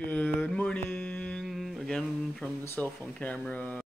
Good morning! Again from the cell phone camera.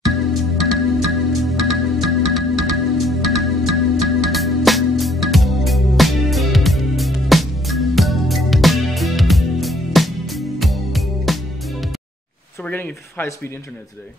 So we're getting high speed internet today.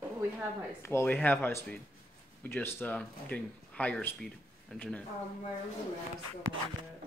Well, we have high speed. Well, we have high speed. We just uh, getting higher speed internet. Um, where's the mask up on it?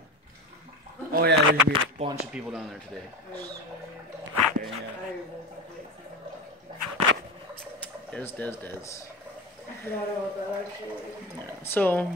Oh yeah, there's gonna be a bunch of people down there today. Okay, yeah. Des, des, des. I forgot about that actually. Yeah. So,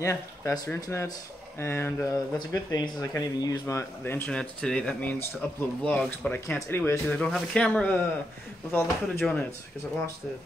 yeah, faster internet, and uh, that's a good thing since I can't even use my the internet today. That means to upload vlogs, but I can't anyways because I don't have a camera with all the footage on it because I lost it.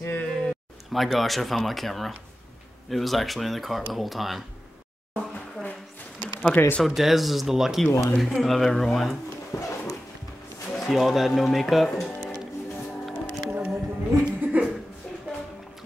Yay! My gosh, I found my camera. It was actually in the car the whole time. Okay, so Dez is the lucky one of everyone. See all that no makeup?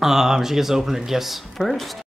Um, she gets to open her gifts first.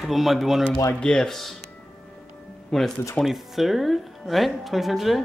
People might be wondering why gifts. When it's the 23rd, right? 23rd today?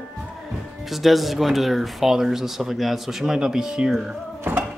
Because Dez is going to their fathers and stuff like that, so she might not be here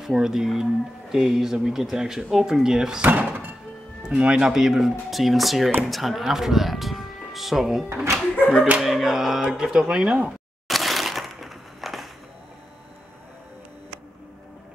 for the days that we get to actually open gifts. And might not be able to even see her anytime after that. So, we're doing uh, gift opening now.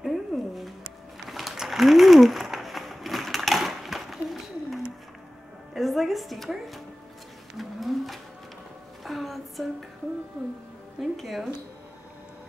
Ooh. Ooh. Is this like a sticker? Oh, that's so cool. Thank you.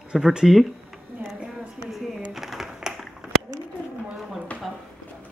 Is it for tea? Yeah, it's for tea. I think there's more than one cup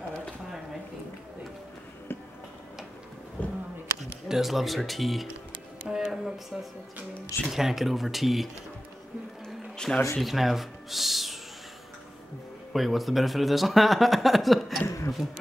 at a time, I think. Like, I don't know how many cups- Des loves her tea. I am obsessed with tea. She can't get over tea. Now she can have. Wait, what's the benefit of this?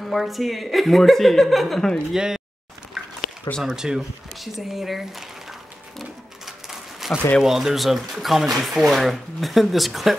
More tea. More tea. Yay. Person number two. She's a hater. Okay, well, there's a comment before this clip.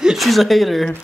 She's a hater.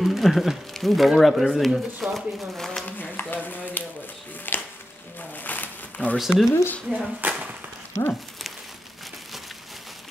Ooh, and We're wrapping everything. the shopping on our own here, so I have no idea what she. she Oh, Rissa did this? Yeah. Oh.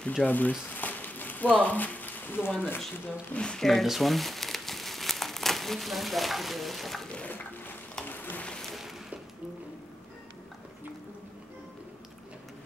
Good job, Ruth. Well, the one that she's open. I'm Like this one? It's not that to do with.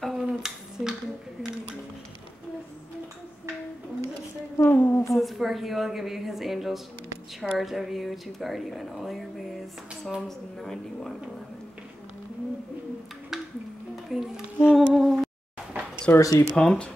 Oh, that's super pretty. This is where he will give you his angels charge of you to guard you in all your ways. Psalms 91 11. So, are you pumped?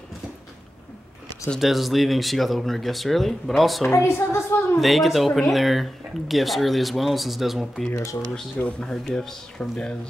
Since Des is leaving, she got to open her gifts early, but also. And you said this wasn't They get to open their gifts early as well since Des won't be here. So Rissa's gonna open her gifts from Des.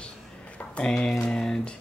And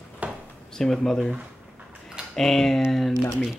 same with Mother. And not me.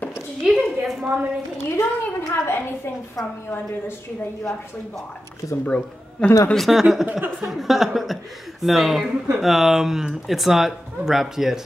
Did you even give mom anything? You don't even have anything from you under this tree that you actually bought. Because I'm broke. no, it's not. no. Um, it's not wrapped yet.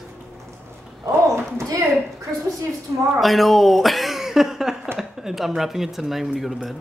Oh, dude, Christmas Eve's tomorrow. I know. I'm wrapping it tonight when you go to bed.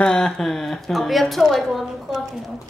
I'll be up till like 11 o'clock, you know.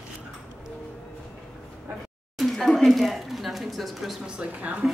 I like it. Nothing says Christmas like camel.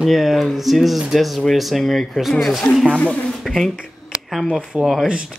Yeah, see, this is Des's way of saying Merry Christmas. Is camo- pink camouflaged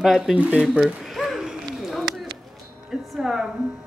wrapping paper. It's um,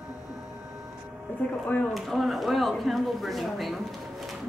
it's like an oil, oh, an oil candle burning thing.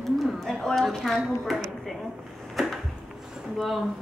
Mm. An oil candle burning thing. Well,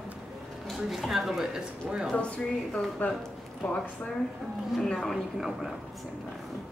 it's like a candle, but it's oil. Those three, those, that box there, and that one you can open up at the same time.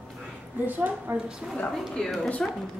This one or this one? Thank you. This one?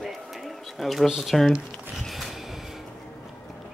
Wait, ready? Now it's Russ's turn.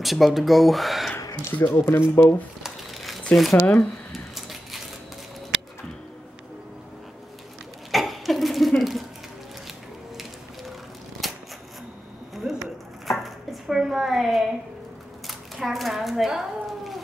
She's about to go. She got to open them both at the same time. What is it? It's for my camera. Like, Oh,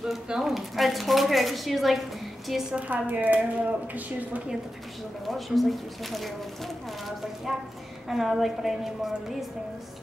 the film. I told her because she was like, "Do you still have your little?" Because she was looking at the pictures of the wall. She was like, "Do you still have your little film camera?" I was like, "Yeah," and I was like, "But I need more of these things."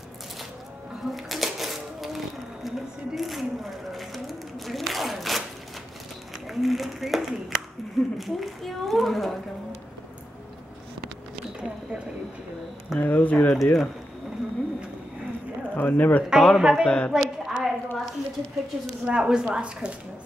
Oh, cool. Yes, you do need more of those. huh? Very fun. and get crazy. Thank you. You're welcome. Okay, I forget what you do. Yeah, that was a good idea. Mm-hmm. Yeah. I would never thought I about that. Like, I, the last time I took pictures was that was last Christmas.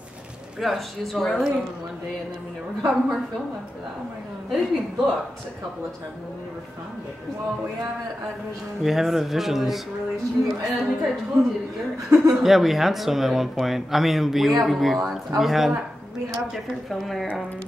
Yeah, she used all Really? our film in one day, and then we never got more film after that. Oh my I god. think we looked a couple of times, and we never found it. Well, we have it at Visions. We have it at for, Visions. Like, really Mhm, cheap. And I think I told you to Yeah, we had some at one point. I mean, we We, we, have we, lots. We had gonna, we have different film there. Um,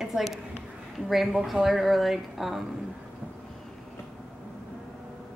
it's like rainbow colored or like um,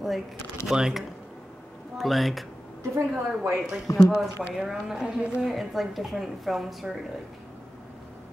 like Blank. blank. Different color white. Like you know how it's white around the edges there. It's like different films for like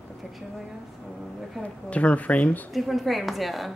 the pictures. I guess I they're kind of cool. Different frames. different frames. Yeah.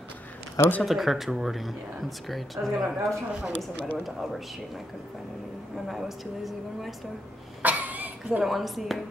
I always have the Like- correct wording. Yeah. That's great. I was gonna. I was trying to find you somebody. I went to Albert Street and I couldn't find any, and I was too lazy to go to my store because I don't want to see you.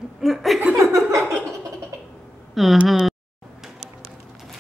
Mm-hmm.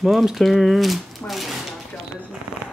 Mom's turn. My lap job is bad.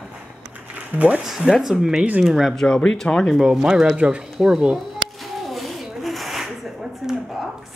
What? That's amazing rap job. What are you talking about? My rap job's horrible. Oh, hey, what is, is it? What's in the box?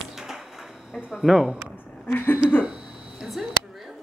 No. to be close, Is it for real?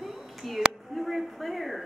Thank you, Blu-ray player.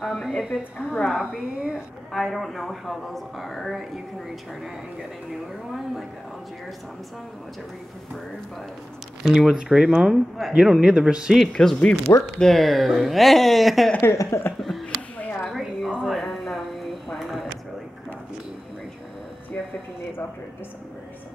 Um, if it's crappy, I don't know how those are. You can return it and get a newer one, like the LG or Samsung, whichever you prefer. But And you know what's great, Mom? What? You don't need the receipt because we worked there. Hey! well, yeah, if Right you use on. it and um, you find that it's really crappy, you can return it. So you have 15 days after December. So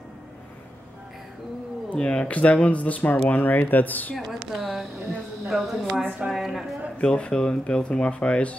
Cool. yeah, because that one's the smart one, right? That's yeah, with the It has a built-in Wi-Fi stuff and like that? Netflix. built in built-in Wi-Fi's.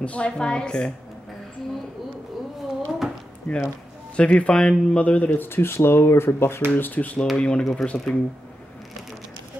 and Wi-Fi's? Oh, okay. Ooh, ooh, ooh. Yeah. So if you find mother that it's too slow or if her buffer is too slow, you want to go for something.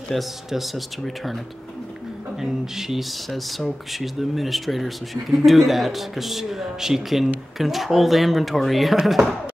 Des Des says to return it, mm-hmm. and she says so because she's the administrator, so she can do that because she can control the inventory.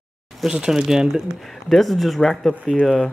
There's a turn again. D- Des has just racked up the uh,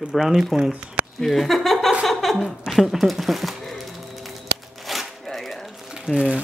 the brownie points here. Yeah, yeah.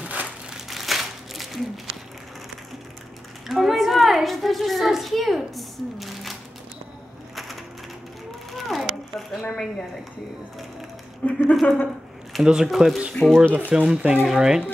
Oh my gosh, those are so cute. Oh my God. But and they're magnetic too. So. And those are clips for the film things, right?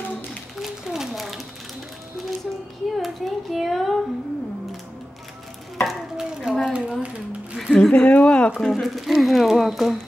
You're welcome. You're welcome.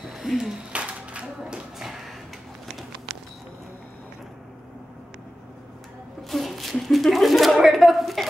I don't know where to open it.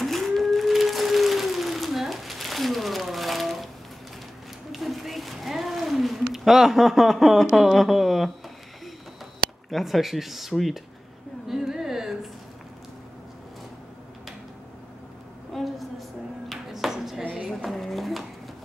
Mm, that's cool. It's a big M. That's actually sweet. It is. What is this thing? It's just a tag.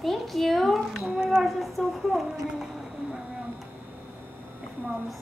Thank you. Oh my gosh, that's so cool. I'm gonna hang it up in my room. If mom's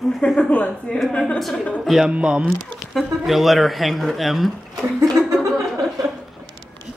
Let's see. Yeah, mom. You'll let her hang her M. oh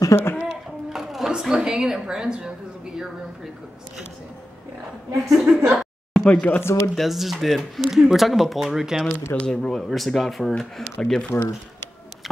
my We'll gosh. just go hang it in Brandon's room because it'll be your room pretty quick. Yeah. Next. Oh my god, so what Des just did. We're talking about Polaroid cameras because of what Ursa got for a gift for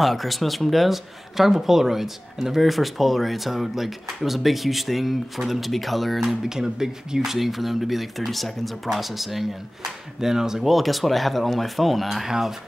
uh, Christmas from Dez, talking about Polaroids. And the very first Polaroids, how like it was a big huge thing for them to be color and it became a big huge thing for them to be like 30 seconds of processing and then I was like, well guess what? I have that on my phone. I have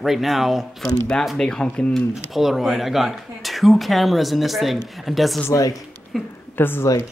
right now from that big hunkin' Polaroid, I got two cameras in this thing and Des is like Des is like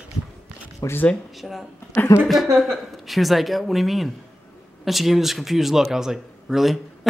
what'd you say? Shut up. She was like, uh, "What do you mean?" And she gave me this confused look. I was like, "Really?"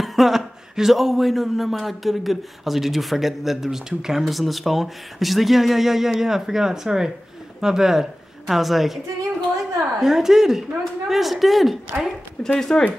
She's like, "Oh wait, no, never mind. I'm good, I'm good." I was like, "Did you forget that there was two cameras in this phone?" And she's like, "Yeah, yeah, yeah, yeah, yeah. I forgot. Sorry, my bad." I was like, It didn't even go like that. "Yeah, I did. No, it's not. Yes, it did." I Let me tell you a story.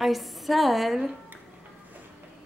I said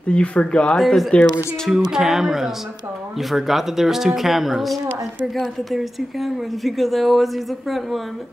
That you forgot there's that there was two cameras. on the phone. You forgot that there was two I cameras. oh yeah, I forgot that there was two cameras because I always use the front one.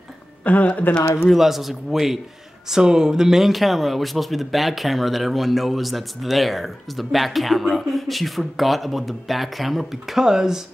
Uh, then I realized I was like, wait. So the main camera, which is supposed to be the back camera that everyone knows that's there, is the back camera. she forgot about the back camera because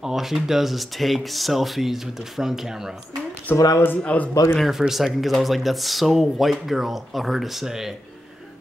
all she does is take selfies with the front camera. So what I was I was bugging her for a second because I was like, that's so white girl of her to say.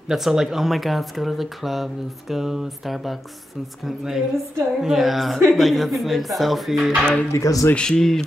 That's so like, oh my god, let's go to the club, let's go Starbucks, let's go, Go like, to Starbucks. yeah, like that's like selfie, right? Because like she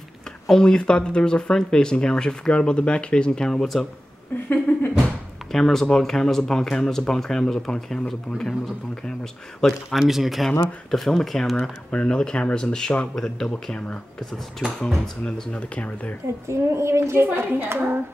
only thought that there was a front facing camera. She forgot about the back facing camera. What's up? cameras upon cameras upon cameras upon cameras upon cameras upon cameras upon cameras. Like I'm using a camera to film a camera when another camera is in the shot with a double camera because it's two phones and then there's another camera there. I didn't even Did take a find your camera? picture.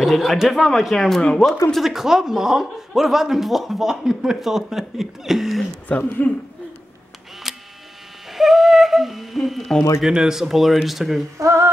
I did. I did find my camera. Welcome to the club, mom. What have I been vlogging with all night? What's up? oh my goodness! A Polaroid just took a, a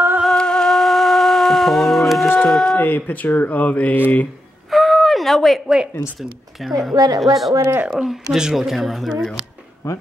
Polaroid just took a picture of a Oh, no, wait, wait. instant camera. Wait, let it, let it, let it. Digital camera. There we go. What?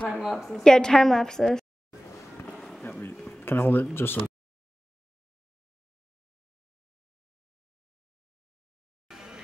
Time lapses. Yeah, time lapses. Yeah. Can I hold it just so?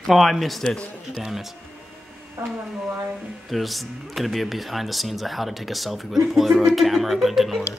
Oh, I missed it. Damn it. Oh, I'm lying. There's gonna be a behind the scenes of how to take a selfie with a Polaroid camera, but it didn't work.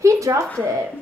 He dropped it.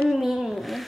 You mean?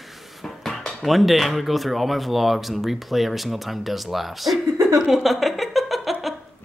One day I'm gonna go through all my vlogs and replay every single time Des laughs.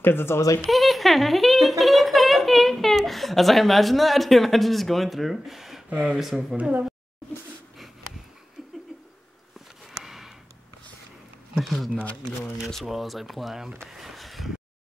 Because it's always like. As I imagine that, do you imagine just going through? Oh, that'd be so funny. This is not going as well as I planned.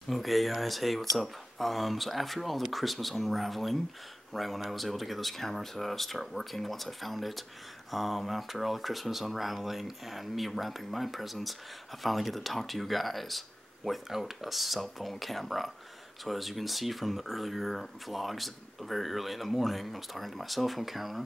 Okay, guys, hey, what's up? Um, so after all the Christmas unraveling, right when I was able to get this camera to start working once I found it, um, after all the Christmas unraveling and me wrapping my presents, I finally get to talk to you guys without a cell phone camera. So as you can see from the earlier vlogs, very early in the morning, I was talking to my cell phone camera,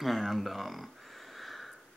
and um,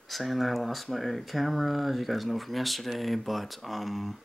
saying that I lost my camera, as you guys know from yesterday, but um,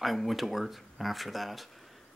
I went to work after that,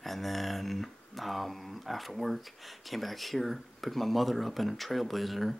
and then um, after work, came back here, picked my mother up in a Trailblazer,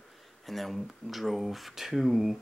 and then drove to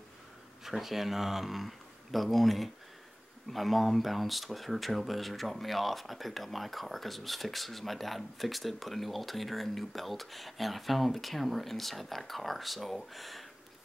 freaking um. My mom bounced with her Trailblazer, dropped me off. I picked up my car because it was fixed, because my dad fixed it, put a new alternator in, new belt, and I found the camera inside that car. So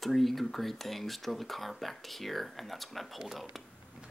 three great things. Drove the car back to here, and that's when I pulled out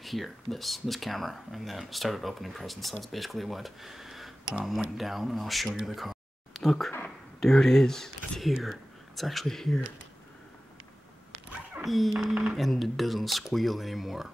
here this this camera, and then started opening presents. That's basically what um, went down, and I'll show you the car. Look, there it is. It's here. It's actually here. Eee, And it doesn't squeal anymore.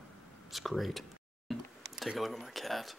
It's great. Take a look at my cat.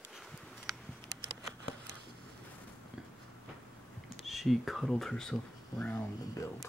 She cuddled herself around the build.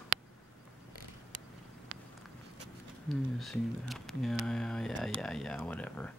You see that? Yeah, yeah, yeah, yeah, yeah, whatever.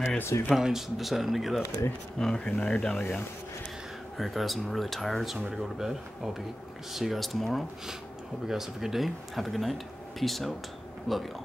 Alright, so you finally just decided to get up, eh? Okay, now you're down again. Alright, guys, I'm really tired, so I'm gonna go to bed. I'll be see you guys tomorrow. Hope you guys have a good day. Have a good night. Peace out. Love y'all.